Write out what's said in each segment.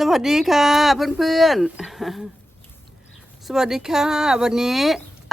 สวัสดีค่ะเพื่อนๆ สวัสดีค่ะ วันนี้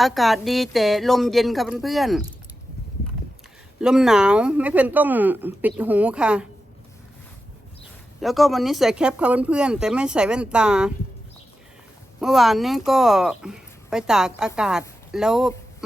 อากาศดีแต่ลมเย็นค่ะเพื่อนๆ ลมหนาวไม่เป็นต้องปิดหูค่ะ แล้วก็วันนี้ใส่แคปค่ะเพื่อนๆ แต่ไม่ใส่แว่นตา เมื่อวานนี้ก็ไปตากอากาศแล้ว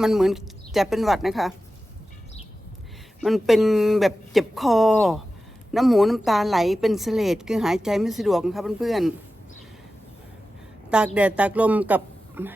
มันเหมือนจะเป็นหวัดนะคะ มันเป็นแบบเจ็บคอ น้ำหูน้ำตาไหลเป็นเสลดคือหายใจไม่สะดวกครับเพื่อนๆ ตากแดดตากลมกับ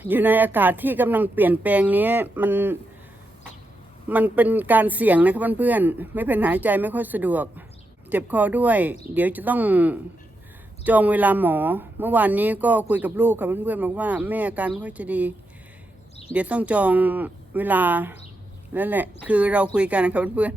อยู่ในอากาศที่กำลังเปลี่ยนแปลงนี้มันมันเป็นการเสี่ยงนะครับเพื่อนๆ ไม่เป็นหายใจไม่ค่อยสะดวก เจ็บคอด้วย เดี๋ยวจะต้องจองเวลาหมอ เมื่อวานนี้ก็คุยกับลูกกับเพื่อนๆบอกว่าแม่อาการไม่ค่อยจะดี เดี๋ยวต้องจองเวลานั่นแหละ คือเราคุยกันนะครับเพื่อน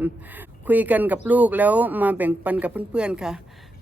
คุยกันกับลูกแล้วมาแบ่งปันกับเพื่อนๆค่ะ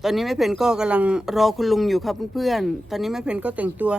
ตอนนี้แม่เพนก็กำลังรอคุณลุงอยู่ครับเพื่อนๆ ตอนนี้แม่เพนก็แต่งตัว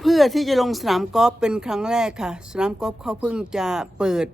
เพื่อที่จะลงสนามกอล์ฟเป็นครั้งแรกค่ะ สนามกอล์ฟเขาเพิ่งจะเปิด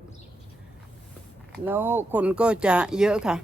แล้วคนก็จะเยอะค่ะ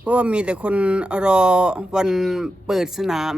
เพราะว่ามีแต่คนรอวันเปิดสนาม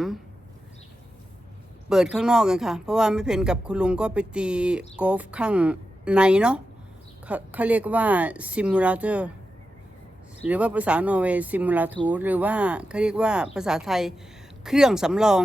เปิดข้างนอกกันค่ะ เพราะว่าไม่เพนกับคุณลุงก็ไปตีกอล์ฟข้างในเนาะ เขาเรียกว่าซิมูเลเตอร์หรือว่าภาษาโนเวย์ซิมูลาทูหรือว่าเขาเรียกว่าภาษาไทยเครื่องสำรอง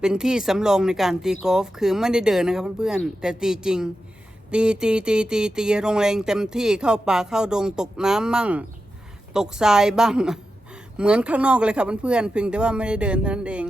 เป็นที่สำรองในการตีกอล์ฟคือไม่ได้เดินนะครับเพื่อนๆแต่ตีจริง ตีตีตีตีตีลงแรงเต็มที่เข้าป่าเข้าดงตกน้ำมั่ง ตกทรายบ้าง เหมือนข้างนอกเลยครับเพื่อนๆเพียงแต่ว่าไม่ได้เดินเท่านั้นเอง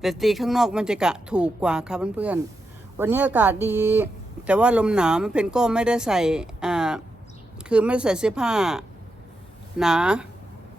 แต่ตีข้างนอกมันจะกะถูกกว่าครับเพื่อนๆวันนี้อากาศดี แต่ว่าลมหนาวมันเป็นก็ไม่ได้ใส่อ่าคือไม่ใส่เสื้อผ้าหนา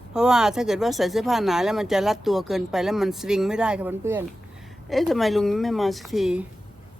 เพราะว่าถ้าเกิดว่าใส่เสื้อผ้าหนาแล้วมันจะรัดตัวเกินไปแล้วมันสวิงไม่ได้ครับเพื่อนๆเอ๊ะทำไมลุงไม่มาสักที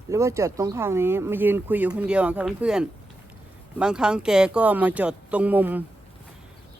หรือว่าจอดตรงข้างนี้มายืนคุยอยู่คนเดียวครับเพื่อนๆบางครั้งแกก็มาจอดตรงมุม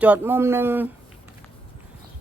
จอดมุมหนึ่ง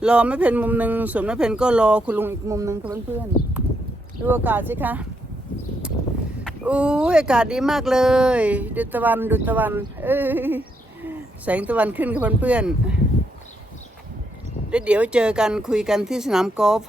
รอไม่เพนมุมหนึ่งส่วนไม่เพนก็รอคุณลุงอีกมุมหนึ่งครับเพื่อนๆดูอากาศสิคะ อู้ยอากาศดีมากเลยดูตะวันดูตะวันเอ้ยแสงตะวันขึ้นครับเพื่อนๆเดี๋ยวเจอกันคุยกันที่สนามกอล์ฟ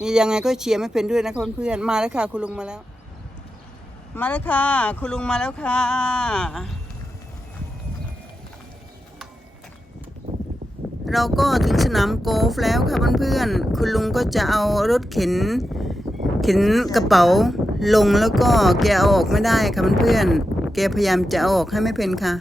นี่ยังไงก็เชียร์ไม่เป็นด้วยนะครับเพื่อนๆมาแล้วค่ะ คุณลุงมาแล้ว มาแล้วค่ะ คุณลุงมาแล้วค่ะเราก็ถึงสนามโกอล์ฟแล้วค่ะเพื่อนๆ คุณลุงก็จะเอารถเข็น เข็นกระเป๋า ลงแล้วก็แกเอาออกไม่ได้ค่ะเพื่อนๆแกพยายามจะเอาออกให้ไม่เป็นค่ะ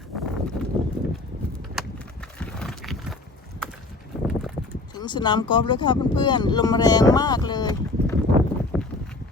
ถึงสนามกอล์ฟแล้วค่ะเพื่อนๆลมแรงมากเลย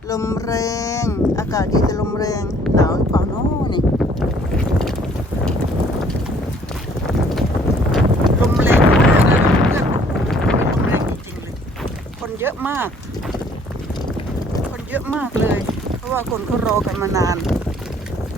ลมแรง อากาศดีแต่ลมแรงหนาวหรือเปล่านาะนี่ลมแรงมากนะเพื่อนลมแรงจริงๆเลย คนเยอะมาก คนเยอะมากเลย ว่าคนเขารอกันมานาน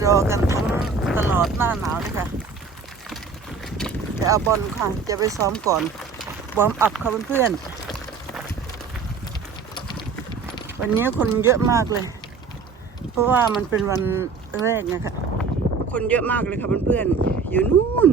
รอกันทั้งตลอดหน้าหนาวเลยค่ะจะเอาบอลค่ะ จะไปซ้อมก่อนวอร์มอัพค่ะเพื่อนๆวันนี้คนเยอะมากเลย เพราะว่ามันเป็นวันแรกนะคะ คนเยอะมากเลยค่ะเพื่อนๆอยู่นู่น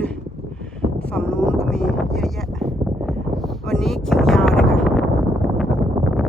ฝั่งนู้นก็มีเยอะแยะ วันนี้คิวยาวเลยค่ะ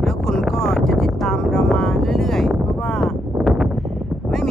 แล้วคนก็จะติดตามเรามาเรื่อยๆ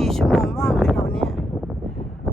ม่มีชั่วโมงว่างเลยค่ะวันนี้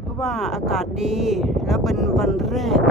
เพราะว่าอากาศดีแล้วเป็นวันแรก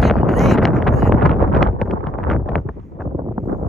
เป็นแรกค่ะเพื่อน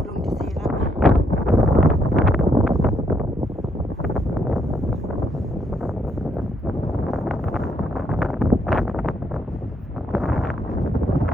ๆลงที่สี่แล้ว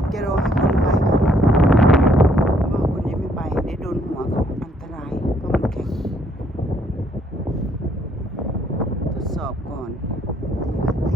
แกรอให้คนไปก่อนเพราะว่าคนยังไม่ไปเดี๋ยวโดนหัวเขาอันตรายเพราะมันแข็งทดสอบก่อนอุ้ย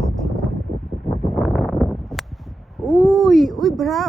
อุ้ยบราบราบราบราบราบรา บรา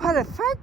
perfect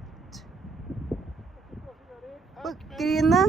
ปึกกรีนนะ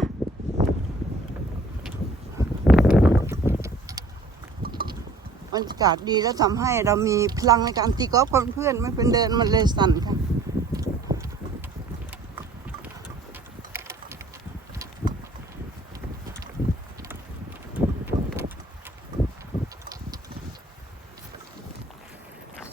บรรยากาศดีแล้วทำให้เรามีพลังในการตีกอล์ฟกับเพื่อนไม่เป็นเดินมันเลยสั่นค่ะ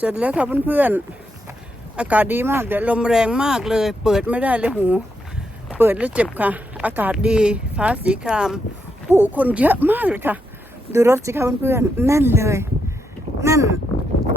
สร็จแล้วค่ะเพื่อนๆ อากาศดีมากแต่ลมแรงมากเลย เปิดไม่ได้เลยหู เปิดแล้วเจ็บค่ะ อากาศดีฟ้าสีครามหูคนเยอะมากเลยค่ะ ดูรถสิคะเพื่อนๆแน่นเลยแน่น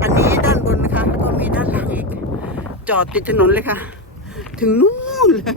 อันนี้ด้านบนนะคะแล้วก็มีด้านล่างอีก จอดติดถนนเลยค่ะ ถึงนู่นเลย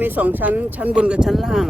มีสองชั้นชั้นบนกับชั้นล่าง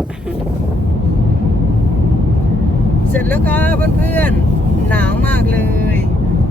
เสร็จแล้วค่ะเพื่อนๆหนาวมากเลย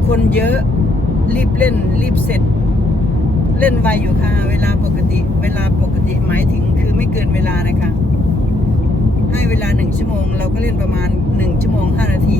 คนเยอะรีบเล่นรีบเสร็จ เล่นไวอยู่ค่ะ เวลาปกติ เวลาปกติหมายถึงคือไม่เกินเวลานะคะ ให้เวลาหนึ่งชั่วโมง เราก็เล่นประมาณหนึ่งชั่วโมงห้านาที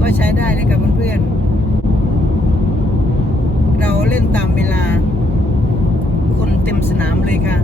ก็ใช้ได้เลยค่ะเพื่อนๆเราเล่นตามเวลา คนเต็มสนามเลยค่ะ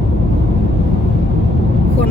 คน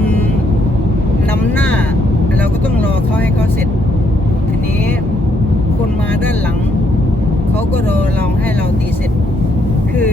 นำหน้า เราก็ต้องรอเขาให้เขาเสร็จ ทีนี้คนมาด้านหลัง เขาก็รอเราให้เราตีเสร็จ คือ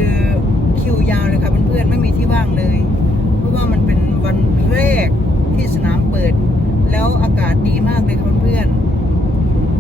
คิวยาวเลยค่ะเพื่อนๆไม่มีที่ว่าง เลย เพราะว่ามันเป็นวันแรกที่สนามเปิด แล้วอากาศดีมากเลยเพื่อน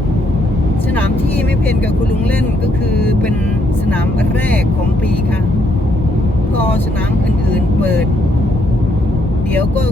ๆสนามที่ไม่เพนกับคุณลุงเล่นก็คือเป็นสนามแรกของปีค่ะ พอสนามอื่นๆเปิด เดี๋ยวก็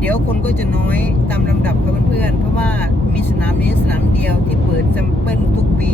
เดี๋ยวคนก็จะน้อยตามลำดับค่ะเพื่อนๆเพราะว่ามีสนามนี้สนามเดียวที่เปิดแซมเปิลทุกปี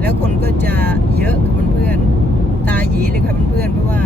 แล้วคนก็จะเยอะค่ะเพื่อนๆตาหยีเลยค่ะเพื่อนๆเพราะว่า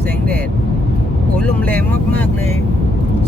แสงแดด แรงมากๆเลย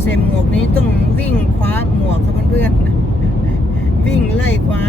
ใส่หมวกนี้ต้องวิ่งคว้าหมวกค่ะเพื่อนๆวิ่งไล่คว้า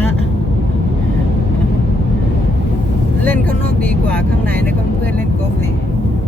เล่นข้างนอกดีกว่าข้างในนะเพื่อนๆเล่นกอล์ฟนี่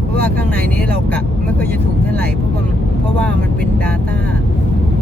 เพราะว่าข้างในนี้เรากะไม่ค่อยจะถูกเท่าไหร่เพราะว่ามันเพราะว่ามันเป็น Data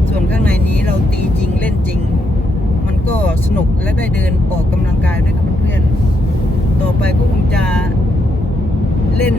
ส่วนข้างในนี้เราตีจริงเล่นจริง มันก็สนุกและได้เดินออกกำลังกายด้วยครับเพื่อนๆต่อไปก็คงจะเล่น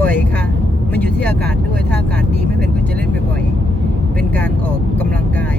บ่อยค่ะ มัน อยู่ที่อากาศด้วย ถ้าอากาศดีไม่เป็นก็จะเล่นบ่อยๆ เป็นการออกกำลังกาย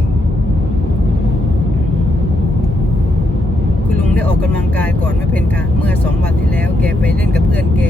คุณลุงได้ออกกำลังกายก่อนไม่เป็นค่ะ เมื่อสองวันที่แล้ว แกไปเล่นกับเพื่อนแก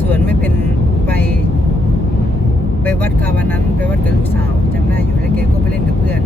ส่วนไม่เป็นไป ไปวัดคาวันนั้น ไปวัดกับลูกสาวจำได้อยู่แล้วแกก็ไปเล่นกับเพื่อน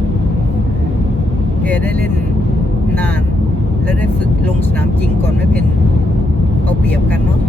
แกได้เล่นนาน แล้วได้ฝึกลงสนามจริงก่อนไม่เป็น เอาเปรียบกันเนาะ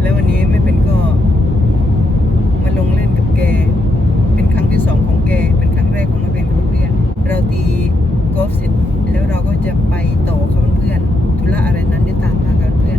แล้ววันนี้ไม่เป็นก็มาลงเล่นกับแก เป็นครั้งที่สองของแก เป็นครั้งแรกของไม่เป็นกับเพื่อนเราตีกอล์ฟเสร็จแล้วเราก็จะไปต่อกับเพื่อนธุระอะไรนั้นได้ตามมากับเพื่อน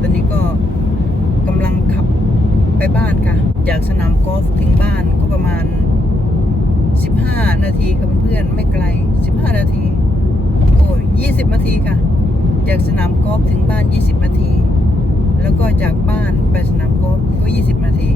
ตอนนี้ก็กำลังขับไปบ้านค่ะ จากสนามกอล์ ฟถึงบ้านก็ประมาณ 15 นาทีค่ะเพื่อนไม่ไกล 15 นาที โอ้ย20 นาทีค่ะ จากสนามกอล์ฟถึงบ้าน 20 นาที แล้วก็จากบ้านไปสนามกอล์ฟก็ 20 นาที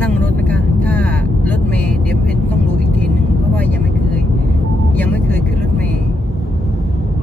นั่งรถนะคะ ถ้ารถเมย์เดี๋ยวเพนต้องรู้อีกทีหนึ่งเพราะว่ายังไม่เคย ยังไม่เคยขึ้นรถเมย์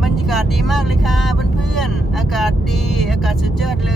บรรยากาศดีมากเลยค่ะเพื่อนๆอากาศดี อากาศสุดยอดเล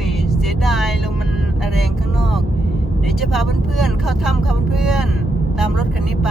ย เสียดายลม แรงข้างนอก เดี๋ยวจะพาเพื่อนๆเข้าถ้ำค่ะเพื่อนๆตามรถคันนี้ไป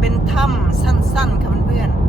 เป็นถ้ำสั้นๆค่ะเพื่อนๆ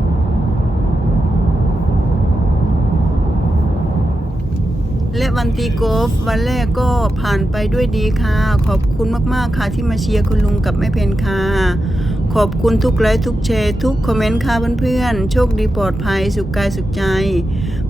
และวันตีโกฟวันแรกก็ผ่านไปด้วยดีค่ะ ขอบคุณมาก ๆ ค่ะที่มาเชียร์คุณลุงกับแม่เพนค่ะ ขอบคุณทุกไลค์ทุกแชร์ทุกคอมเมนต์ค่ะเพื่อนๆ โชคดีปลอดภัยสุขกายสุขใจ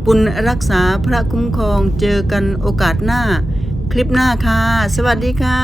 ปุญรักษาพระคุ้มครองเจอกันโอกาสหน้า คลิปหน้าค่ะ สวัสดีค่ะ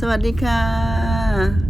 สวัสดีค่ะ